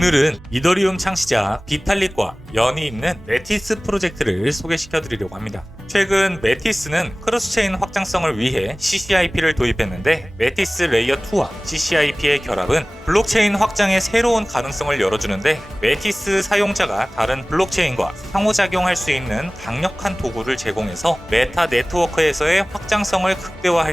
오늘은 이더리움 창시자 비탈릭과 연이 있는 메티스 프로젝트를 소개시켜 드리려고 합니다. 최근 메티스는 크로스체인 확장성을 위해 CCIP를 도입했는데 메티스 레이어 2와 CCIP의 결합은 블록체인 확장의 새로운 가능성을 열어주는데 메티스 사용자가 다른 블록체인과 상호작용할 수 있는 강력한 도구를 제공해서 메타 네트워크에서의 확장성을 극대화할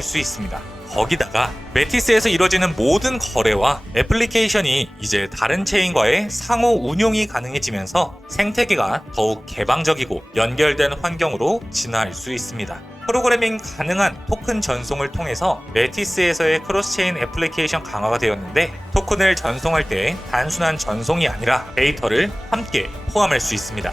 수 있습니다. 거기다가 메티스에서 이루어지는 모든 거래와 애플리케이션이 이제 다른 체인과의 상호 운용이 가능해지면서 생태계가 더욱 개방적이고 연결된 환경으로 진화할 수 있습니다. 프로그래밍 가능한 토큰 전송을 통해서 메티스에서의 크로스체인 애플리케이션 강화가 되었는데 토큰을 전송할 때 단순한 전송이 아니라 데이터를 함께 포함할 수 있습니다.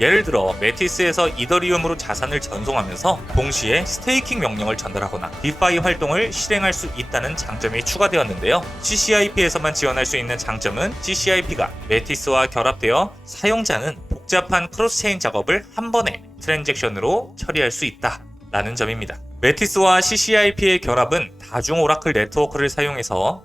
예를 들어 메티스에서 이더리움으로 자산을 전송하면서 동시에 스테이킹 명령을 전달하거나 디파이 활동을 실행할 수 있다는 장점이 추가되었는데요. CCIP에서만 지원할 수 있는 장점은 CCIP가 메티스와 결합되어 사용자는 복잡한 크로스체인 작업을 한 번에 트랜잭션으로 처리할 수 있다. 라는 점입니다. 메티스와 CCIP의 결합은 다중 오라클 네트워크를 사용해서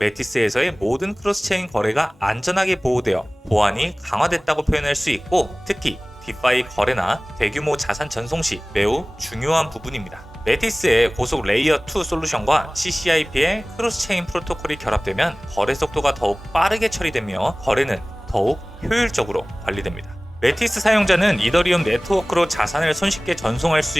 메티스에서의 모든 크로스체인 거래가 안전하게 보호되어 보안이 강화됐다고 표현할 수 있고 특히 디파이 거래나 대규모 자산 전송 시 매우 중요한 부분입니다. 메티스의 고속 레이어 2 솔루션과 CCIP의 크로스체인 프로토콜이 결합되면 거래 속도가 더욱 빠르게 처리되며 거래는 더욱 효율적으로 관리됩니다. 메티스 사용자는 이더리움 네트워크로 자산을 손쉽게 전송할 수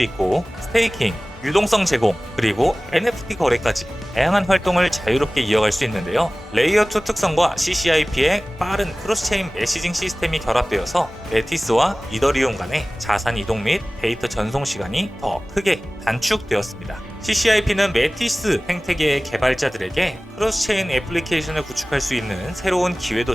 있고 스테이킹, 유동성 제공, 그리고 NFT 거래까지 다양한 활동을 자유롭게 이어갈 수 있는데요. 레이어 2 특성과 CCIP의 빠른 크로스체인 메시징 시스템이 결합되어서 메티스와 이더리움 간의 자산 이동 및 데이터 전송 시간이 더 크게 단축되었습니다. CCIP는 메티스 생태계의 개발자들에게 크로스체인 애플리케이션을 구축할 수 있는 새로운 기회도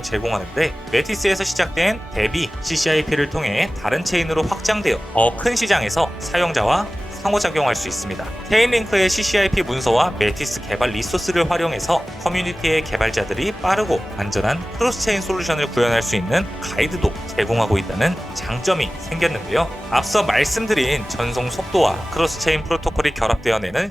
제공하는데 메티스에서 시작된 대비 CCIP를 통해 다른 체인으로 확장되어 더 큰 시장에서 사용자와 상호작용할 수 있습니다. 체인링크의 CCIP 문서와 메티스 개발 리소스를 활용해서 커뮤니티의 개발자들이 빠르고 안전한 크로스체인 솔루션을 구현할 수 있는 가이드도 제공하고 있다는 장점이 생겼는데요. 앞서 말씀드린 전송 속도와 크로스체인 프로토콜이 결합되어 내는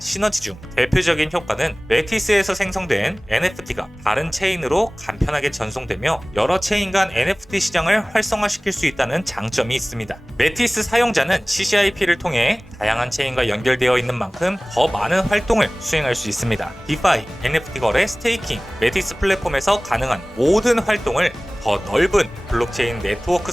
시너지 중 대표적인 효과는 메티스에서 생성된 NFT가 다른 체인으로 간편하게 전송되며 여러 체인 간 NFT 시장을 활성화시킬 수 있다는 장점이 있습니다. 메티스 사용자는 CCIP를 통해 다양한 체인과 연결되어 있는 만큼 더 많은 활동을 수행할 수 있습니다. 디파이, NFT 거래, 스테이킹, 메티스 플랫폼에서 가능한 모든 활동을 더 넓은 블록체인 네트워크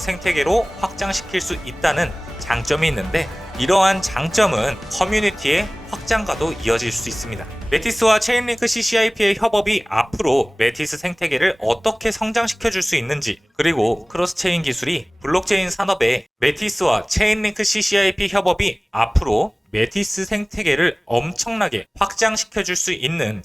생태계로 확장시킬 수 있다는 장점이 있는데 이러한 장점은 커뮤니티의 확장과도 이어질 수 있습니다. 메티스와 체인링크 CCIP의 협업이 앞으로 메티스 생태계를 어떻게 성장시켜 줄 수 있는지 그리고 크로스체인 기술이 블록체인 산업에 메티스와 체인링크 CCIP 협업이 앞으로 메티스 생태계를 엄청나게 확장시켜 줄 수 있는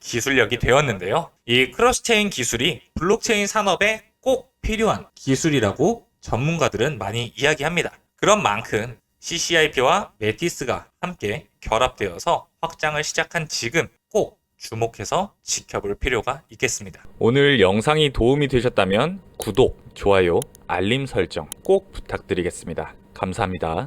기술력이 되었는데요. 이 크로스체인 기술이 블록체인 산업에 꼭 필요한 기술이라고 전문가들은 많이 이야기합니다. 그런 만큼 CCIP와 메티스가 함께 결합되어서 확장을 시작한 지금 꼭 주목해서 지켜볼 필요가 있겠습니다. 오늘 영상이 도움이 되셨다면 구독, 좋아요, 알림 설정 꼭 부탁드리겠습니다. 감사합니다.